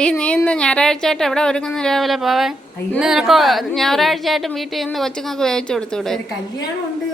ഈ നീ ഇന്ന് ഞായറാഴ്ചയായിട്ട് എവിടെ ഒരുങ്ങുന്നു രാവിലെ പോവാൻ? ഇന്ന് നിനക്ക് ഞായറാഴ്ചയായിട്ടും വീട്ടിൽ നിന്ന് കൊച്ചുങ്ങൾക്ക് വേവിച്ചു കൊടുത്തൂടെ കല്യാണം ഉണ്ട്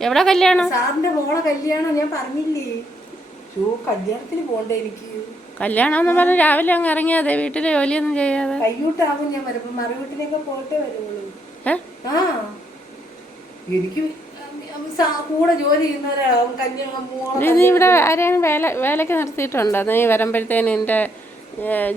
എവിടെ കല്യാണം? സാറിന്റെ മോളെ കല്യാണം ഞാൻ പറഞ്ഞില്ലേ? കല്യാണത്തിന് പോണ്ടേ എനിക്ക്? കല്യാണം എന്ന് പറഞ്ഞ് രാവിലെ അങ്ങ് ഇറങ്ങിയാതെ വീട്ടിലെ ജോലിയൊന്നും ചെയ്യാതെ? കയ്യൂട്ടാവും ഞാൻ വരുമ്പോ. മറുവീട്ടിലേക്ക് പോയിട്ടേ വരുള്ളൂ ആ. എനിക്ക് കൂടെ ജോലി ചെയ്യുന്നവരാ കല്യാണം നീ- ഇവിടെ ആരെയും വേല വേലയ്ക്ക് നിർത്തിയിട്ടുണ്ടോ? നീ വരുമ്പോഴത്തേന് ഏ,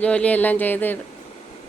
ജോലിയെല്ലാം ചെയ്ത്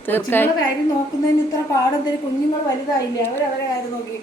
തീർക്കാൻ. കൊച്ചുങ്ങളെ കാര്യം നോക്കുന്നതിന് ഇത്ര പാടെന്തൊരു കുഞ്ഞുങ്ങൾ വലുതായില്ലേ? അവരവരെ കാര്യം നോക്കി.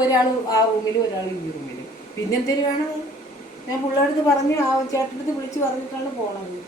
ഒരാൾ ആ റൂമിലും ഒരാൾ ഈ റൂമിലും. പിന്നെന്തൊരു വേണം? ഞാൻ പിള്ളേടുത്ത് പറഞ്ഞു ആ ചേട്ടടുത്ത് വിളിച്ച് പറഞ്ഞിട്ടാണ് പോണത്.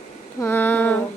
ആ.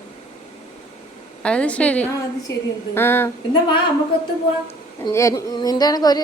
അത് ശരി. ആ അത് ശരി എന്ത്. ആ. എന്നാ വാ നമുക്ക് ഒത്തു പോവാം. എൻ- നിന്റെ കണക്ക് ഒരു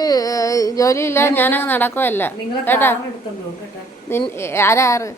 ജോലിയില്ല ഞാനങ്ങ് നടക്കുമല്ല പോകും കേട്ടോ? ആരാറ്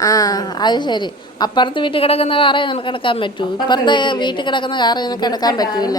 ആ അത് ശരി. അപ്പുറത്ത് വീട്ടിൽ കിടക്കുന്ന കാറേ നിനക്ക് എടുക്കാൻ പറ്റൂ. ഇപ്പുറത്തെ വീട്ടിൽ കിടക്കുന്ന കാറ് നിനക്ക് എടുക്കാൻ പറ്റൂല.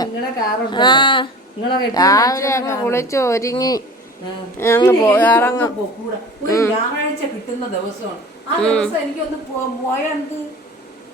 ആ രാവിലെ അങ്ങ് കുളിച്ച് ഒരുങ്ങി ഞങ്ങൾ ഇറങ്ങും. ഞായറാഴ്ച കിട്ടുന്ന ദിവസമാണ്. ആ ദിവസം എനിക്കൊന്ന് പോ- പോയാ എന്ത്?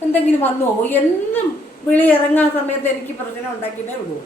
എന്തെങ്കിലും വന്നു എന്നും വിളി ഇറങ്ങാൻ സമയത്ത് എനിക്ക് പ്രശ്നം ഉണ്ടാക്കിയിട്ടേ വിടുള്ളൂ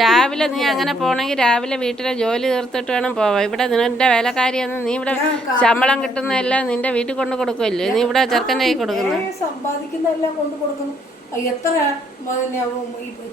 രാവിലെ നീ അങ്ങനെ പോണെങ്കിൽ രാവിലെ വീട്ടിലെ ജോലി തീർത്തിട്ട് വേണം പോവാ ഇവിടെ നിന്റെ വേലക്കാരിയെന്ന് നീ ഇവിടെ ശമ്പളം കിട്ടുന്നതെല്ലാം നിന്റെ വീട്ടിൽ കൊണ്ട് കൊടുക്കുമല്ലേ നീ ഇവിടെ ചെറുക്കന്റെ കൈ കൊടുക്കുന്നു. സമ്പാദിക്കുന്നതെല്ലാം കൊണ്ട് കൊടുക്കുന്നു എത്ര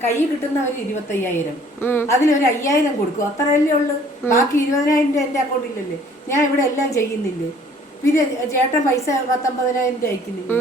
കൈ കിട്ടുന്ന കിട്ടുന്നവര് ഇരുപത്തയ്യായിരം. ഉം. അതിനൊരു അയ്യായിരം കൊടുക്കും. അത്രയല്ലേ ഉള്ളു. ബാക്കി ഇരുപതിനായിരം രൂപ എന്റെ അക്കൗണ്ടില്ലല്ലേ ഞാൻ ഇവിടെ എല്ലാം ചെയ്യുന്നില്ലേ? പിന്നെ ചേട്ടൻ പൈസ പത്തൊമ്പതിനായിരം രൂപ അയക്കുന്നില്ലേ?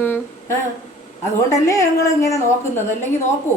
അതുകൊണ്ടല്ലേ ഞങ്ങൾ ഇങ്ങനെ നോക്കുന്നത്? അല്ലെങ്കിൽ നോക്കൂ.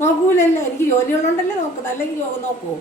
നോക്കൂലല്ലേ? എനിക്ക് ജോലികളുണ്ടല്ലേ നോക്കുന്നത്? അല്ലെങ്കിൽ നോക്കൂ.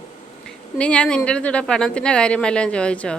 ഇനി ഞാൻ നിന്റെ അടുത്തൂടെ പണത്തിന്റെ കാര്യം ചോദിച്ചോ?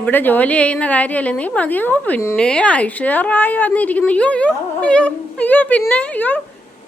ഇവിടെ ജോലി ചെയ്യുന്ന കാര്യമല്ലേ? നീ മതിയോ? പിന്നെ ഐശ്വറായി വന്നിരിക്കുന്നു. അയ്യോ അയ്യോ അയ്യോ അയ്യോ പിന്നെ അയ്യോ.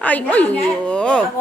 അയ്യോ. അയ്യോ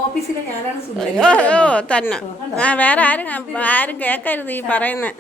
ഓഫീസിലെ ഞാനാണ് സുന്ദരി. അയ്യോ തന്നെ. ആ വേറെ ആരും ആരും കേൾക്കരുത് ഈ പറയുന്നത്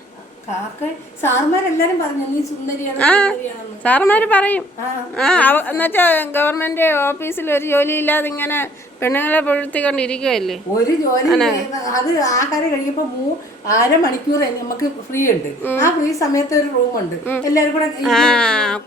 സാർമാരെല്ലാരും പറഞ്ഞു നീ സുന്ദരിയാണ് സാറന്മാര് പറയും. ആ. എന്നുവെച്ചാൽ ഗവൺമെന്റ് ഓഫീസിൽ ഒരു ജോലിയില്ലാതെ ഇങ്ങനെ പെണ്ണുങ്ങളെ പുഴത്തിക്കൊണ്ടിരിക്കുവല്ലേ? ഒരു ജോലി അത് ആഹാരം കഴിയുമ്പോ മൂ അരമണിക്കൂർ നമുക്ക് ഫ്രീ ഉണ്ട്. ആ ഫ്രീ സമയത്ത് ഒരു റൂം ഉണ്ട്. എല്ലാരും കൂടെ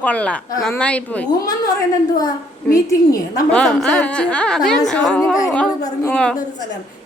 കൊള്ളാം. നന്നായി പോയി. റൂം എന്ന് പറയുന്നത് എന്തുവാ? മീറ്റിംഗ് നമ്മൾ സംസാരിച്ച്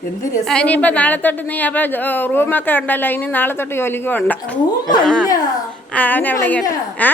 എന്ത് രസം ഇനിയിപ്പോ നാളെ തൊട്ട് നീ അപ്പൊ റൂമൊക്കെ ഉണ്ടല്ലോ. ഇനി നാളെ തൊട്ട് ജോലിക്ക് പോണ്ട അല്ല. ആ അവനെ വിളിക്കട്ടെ. ആ.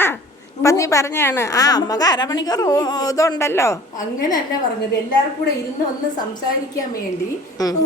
ഇപ്പൊ നീ പറഞ്ഞാണ്. ആ അമ്മയ്ക്ക് അരമണിക്കൂർ ഇതുണ്ടല്ലോ. അങ്ങനെയല്ല പറഞ്ഞത്. എല്ലാവരും കൂടെ ഇരുന്ന് ഒന്ന് സംസാരിക്കാൻ വേണ്ടി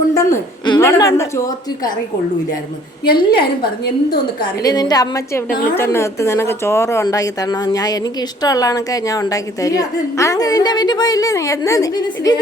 ഉണ്ടെന്ന്. ഇന്നലെ ചോറ്റ് കറി കൊള്ളൂലായിരുന്നു. എല്ലാരും പറഞ്ഞു എന്തോന്ന് കറി നിന്റെ അമ്മച്ചി ഇവിടെ വിളിച്ചോണ്ട് നിർത്തി നിനക്ക് ചോറ് ഉണ്ടാക്കി തരണം? ഞാൻ എനിക്ക് ഇഷ്ടമുള്ളതൊക്കെ ഞാൻ ഉണ്ടാക്കി തരും. അങ്ങനെ നിന്റെ വീട്ടിൽ പോയില്ലേ നീ? എന്നാ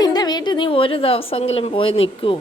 നിന്റെ വീട്ടിൽ നീ ഒരു ദിവസമെങ്കിലും പോയി നിൽക്കൂ.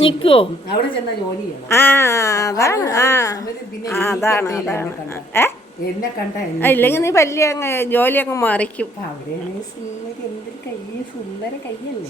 നിൽക്കുവോ അവിടെ ചെന്ന ജോലി ആ അതാണ്. ആ അതാണ് അതാണ്. ഏഹ് ഏ? എന്നെ കണ്ട ഇല്ലെങ്കിൽ നീ വലിയ അങ്ങ് ജോലി അങ്ങ് മറിക്കും.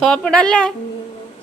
സോപ്പിടല്ലേ?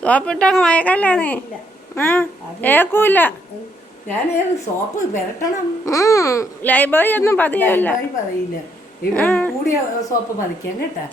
സോപ്പിട്ട് അങ്ങ് മയക്കല്ലേ. നീ ആ ഏക്കൂല. ഞാൻ സോപ്പ് പെരട്ടണം? ലൈബ്രറി ഒന്നും പതിയല്ല പറയില്ല കൂടിയ സോപ്പ് പതിക്കാൻ കേട്ടാ.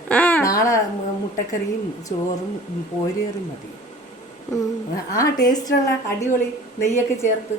നാളെ മുട്ടക്കറിയും ചോറും പോരുകറിയും മതി. ആ ടേസ്റ്റുള്ള അടിപൊളി നെയ്യൊക്കെ ചേർത്ത്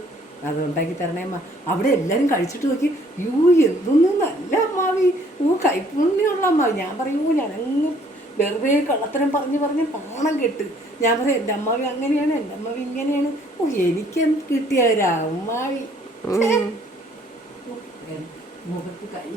അത് ഉണ്ടാക്കി തരണേ അമ്മ. അവിടെ എല്ലാവരും കഴിച്ചിട്ട് നോക്കി. യൂ എന്തൊന്നും നല്ല അമ്മാവി. ഊ കൈപ്പുണ്യമുള്ള അമ്മാവി. ഞാൻ പറയൂ ഞാൻ അങ്ങ് വെറുതെ കള്ളത്തരം പറഞ്ഞ് പറഞ്ഞ് പാണം കെട്ട്. ഞാൻ പറയും എന്റെ അമ്മാവി അങ്ങനെയാണ് എന്റെ അമ്മാവി ഇങ്ങനെയാണ്. ഓ എനിക്ക് കിട്ടിയ ഒരു അമ്മാവി? മുഖത്ത് കൈ.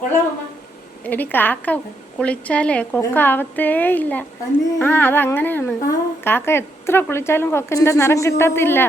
കൊള്ളാം അമ്മ. എടി കാക്ക കുളിച്ചാലേ കൊക്ക ആവത്തേ ഇല്ല. ആ അതങ്ങനെയാണ്. അങ്ങനെയാണ് കാക്ക എത്ര കുളിച്ചാലും കൊക്കിന്റെ നിറം കിട്ടത്തില്ല.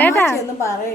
കേട്ടാ?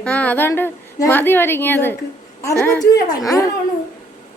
ആ അതുകൊണ്ട് മതി ഒരുങ്ങിയത്. അത്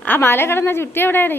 ആ മല കിടന്ന ചുറ്റി എവിടെയാണ്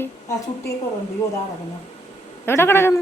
എവിടെ കിടക്കുന്നു?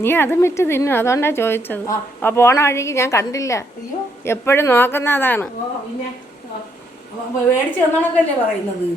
നീ അത് മിറ്റ് തിന്നു അതുകൊണ്ടാ ചോദിച്ചത്. ആ. പോണ വഴിക്ക് ഞാൻ കണ്ടില്ല. എപ്പോഴും നോക്കുന്ന അതാണ് മേടിച്ച് തന്നണക്കല്ലേ പറയുന്നത്.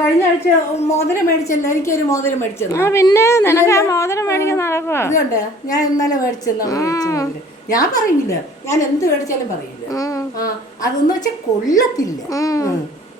കഴിഞ്ഞ ആഴ്ച മോതിരം മേടിച്ചല്ലോ. എനിക്കൊരു മോതിരം മേടിച്ചു പിന്നെ നിനക്ക് മോതിരം മേടിക്കാൻ നടക്കുക ഞാൻ ഇന്നലെ മേടിച്ചെന്നാണ് ഞാൻ പറയില്ല ഞാൻ എന്ത് മേടിച്ചാലും പറയില്ല ആ അതെന്ന് വെച്ചാൽ കൊള്ളത്തില്ല.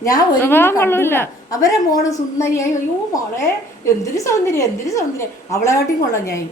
ഞാൻ ഒരു അവരെ മോൾ സുന്ദരിയായി. അയ്യോ മോളെ എന്തൊരു സൗന്ദര്യം എന്തൊരു സൗന്ദര്യം. അവളെ കാട്ടി കൊള്ളാം ഞാൻ.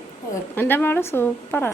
എന്റെ മോൾ സൂപ്പറാ.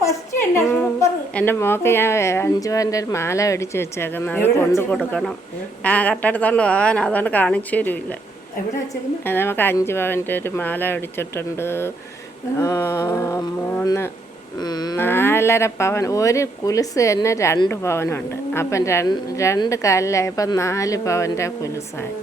ഫസ്റ്റ് എന്നെ സൂപ്പർ. എന്റെ മോക്ക് ഞാൻ അഞ്ചു പവന്റെ ഒരു മാല മേടിച്ചു വെച്ചേക്കുന്ന. അത് കൊണ്ടു കൊടുക്കണം. ആ കട്ടെടുത്തോണ്ട് പോകാൻ അതുകൊണ്ട് കാണിച്ചു തരൂല്ല. നമുക്ക് അഞ്ചു പവന്റെ ഒരു മാല മേടിച്ചിട്ടുണ്ട്. മൂന്ന്. നാലര പവൻ ഒരു കുലുസ് തന്നെ രണ്ട് പവനുണ്ട്. അപ്പം രണ്ട് രണ്ട് കാലിലായപ്പോൾ നാല് പവന്റെ കുലുസായി.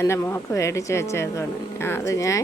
എന്റെ മോക്ക് മേടിച്ച് വെച്ചേക്കാണ് അത് ഞാൻ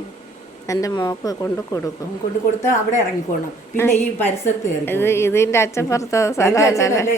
എന്റെ മോക്ക് കൊണ്ട് കൊടുക്കും. കൊണ്ട് കൊടുത്താൽ അവിടെ ഇറങ്ങിക്കോണം. പിന്നെ ഈ പരിസരത്ത് ഇത് ഇതിന്റെ അച്ഛപ്പുറത്ത് സ്ഥലമല്ല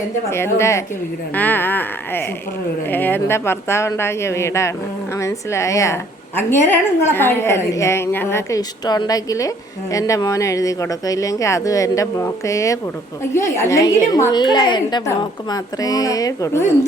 എന്റെ ആ എന്റെ ഭർത്താവ് ഉണ്ടാക്കിയ വീടാണ്. മനസ്സിലായാ? അങ്ങേരാണ് നിങ്ങളെ ഞങ്ങൾക്ക് ഇഷ്ടമുണ്ടെങ്കിൽ എന്റെ മോനെ എഴുതി കൊടുക്കും. ഇല്ലെങ്കിൽ അത് എന്റെ മോക്കേ കൊടുക്കും. അല്ലെങ്കിലും എന്റെ മോക്ക് മാത്രമേ കൊടുക്കും.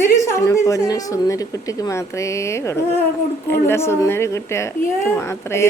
പൊന്ന് സുന്ദരി കുട്ടിക്ക് മാത്രമേ കൊടുക്കൂ. കൊടുക്കും എന്റെ സുന്ദരിക്കുട്ടിക്ക് മാത്രമേ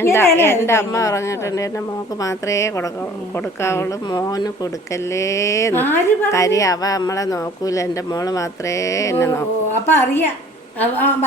എന്റെ എന്റെ എന്റെ അമ്മ പറഞ്ഞിട്ടുണ്ട് എന്റെ മോക്ക് മാത്രമേ കൊടുക്ക കൊടുക്കാവുള്ളൂ. മോന് കൊടുക്കല്ലേ കരി? കാര്യം അവ നമ്മളെ നോക്കൂല. എന്റെ മോൾ മാത്രമേ എന്നെ നോക്കൂ. അപ്പൊ അറിയാം.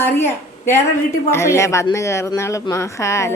അറിയാം. വേറെ വീട്ടിൽ അല്ല വന്ന് കയറുന്നാൾ മഹാല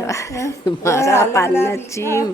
മഹാ പന്നച്ചിയും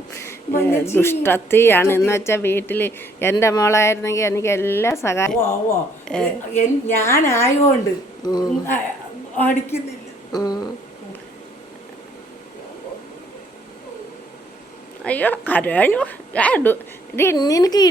ദുഷ്ടത്തിയാണ്. എന്ന് വെച്ചാൽ വീട്ടിൽ എന്റെ മോളായിരുന്നെങ്കിൽ എനിക്ക് എല്ലാ സഹായം ഓ ഓ എൻ- ഞാനായോണ്ട് അടിക്കുന്നില്ല. ഉം. അയ്യോ കരഞ്ഞു ആ, നിനക്ക്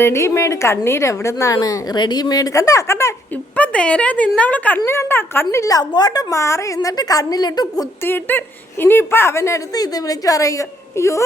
റെഡിമെയ്ഡ് കണ്ണീര് എവിടെ നിന്നാണ് റെഡിമെയ്ഡ് കണ്ട കണ്ട ഇപ്പൊ നേരെ നിന്നവൾ കണ്ണ് കണ്ട കണ്ണില്ല അങ്ങോട്ട് മാറി എന്നിട്ട് കണ്ണിലിട്ട് കുത്തിയിട്ട് ഇനിയിപ്പൊ അവനടുത്ത് ഇത് വിളിച്ചു പറയുക അയ്യോ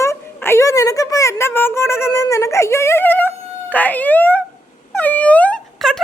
അയ്യോ നിനക്കിപ്പോ എന്റെ കൊടുക്കുന്നത് നിനക്ക് അയ്യോ അയ്യോ അയ്യോ അയ്യോ കട്ട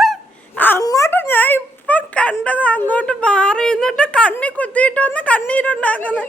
അങ്ങോട്ട് ഞാൻ ഇപ്പൊ കണ്ടത് അങ്ങോട്ട് മാറി എന്നിട്ട് കണ്ണി കുത്തിയിട്ട് വന്ന് കണ്ണീരുണ്ടാക്കുന്നത്.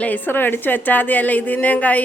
ലേസർ മേടിച്ചു വെച്ചാൽ മതിയല്ല ഇതിനേം കൈ?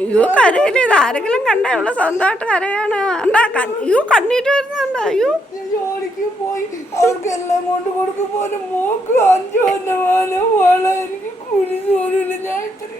അയ്യോ കരയില്ല ഇത്? ആരെങ്കിലും കണ്ട ഇവിടെ സ്വന്തമായിട്ട് കരയാണ്. എന്താ അയ്യോ കണ്ണീട്ട് വരുന്നുണ്ട് അയ്യോ. ജോലിക്ക് പോയി. അവർക്ക് എല്ലാം കൊണ്ട് കൊടുക്കും പോലെ മോക്ക് അഞ്ചു വന്ന പോലെ മോളെ എനിക്ക് കുഴി ജോലിയില്ല ഞാൻ എത്ര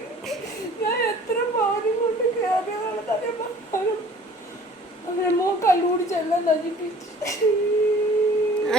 ഞാൻ എത്ര പാതി കൊണ്ട് കയറിയതാണ് തന്നെ അവരെ മോ കല്ലൂടി ചെല്ലാൻ നശിപ്പിച്ചു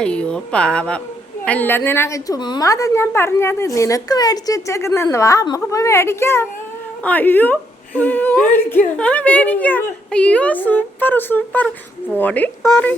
അയ്യോ പാവം. അല്ല നിനക്ക് ചുമ്മാതെ ഞാൻ പറഞ്ഞത് നിനക്ക് മേടിച്ചു വെച്ചേക്കുന്നെന്ന് വാ നമുക്ക് പോയി മേടിക്കാം. അയ്യോ മേടിക്കാം. അയ്യോ സൂപ്പർ സൂപ്പർ. പൊടി മാറി.